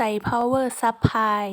ใส่ power supply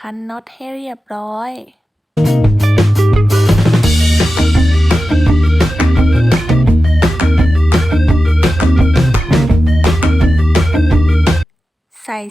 คันน็อตให้เรียบร้อย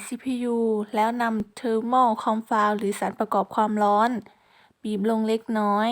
CPU แล้วนำ Thermal Confound หรือสารประกอบความร้อน บีบลงเล็กน้อย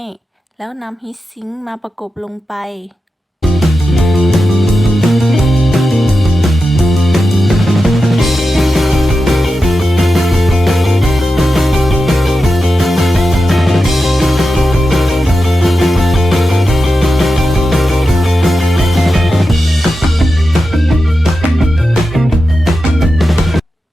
แล้วนำ Heat Sink มาประกบลงไป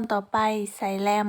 อนต่อไปใส่แรม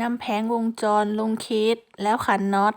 นำแผงวงจรลงเคสแล้วขันน็อต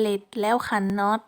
เลสแล้วขันน็อต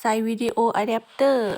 ใส่วิดีโออะแดปเตอร์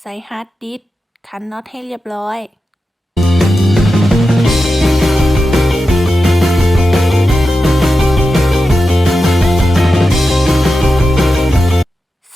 ใส่ฮาร์ดดิสก์ขันน็อตให้เรียบร้อย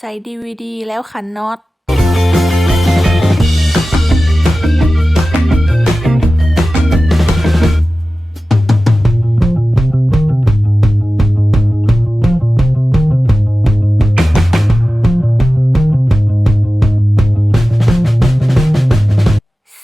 ใส่ DVD แล้วขันน็อต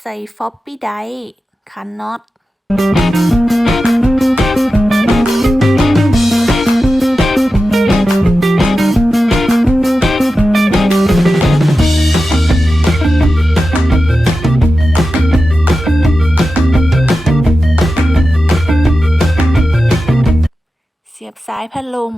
ใส่ฟอปปี้ไดร์ขันน็อต ยบสายพัดลม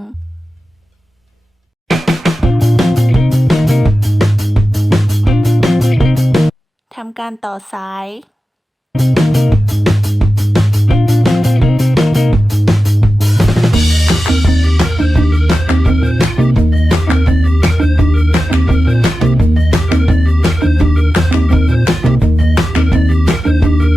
ทำการต่อสาย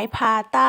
ายพาต้า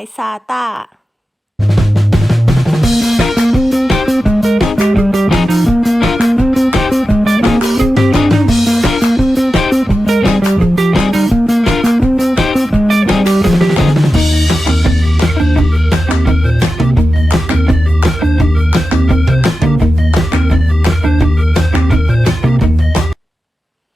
ายซาตา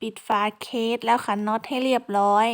ปิดฝาเคสแล้วขันน็อตให้เรียบร้อย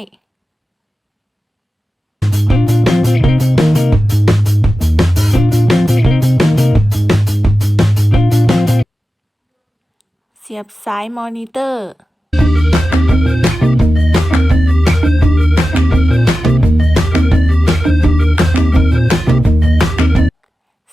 สียบสายมอนิเตอร์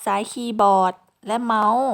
สายคีย์บอร์ดและเมาส์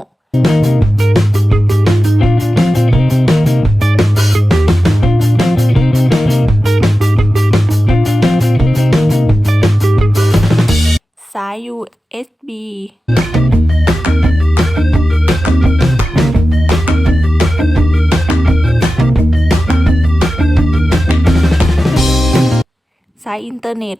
เทอร์เน็ต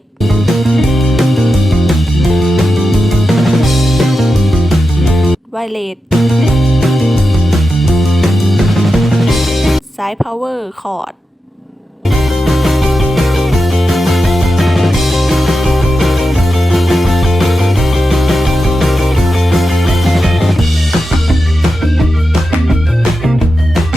ไวเลสสายพาวเวอร์คอร์ด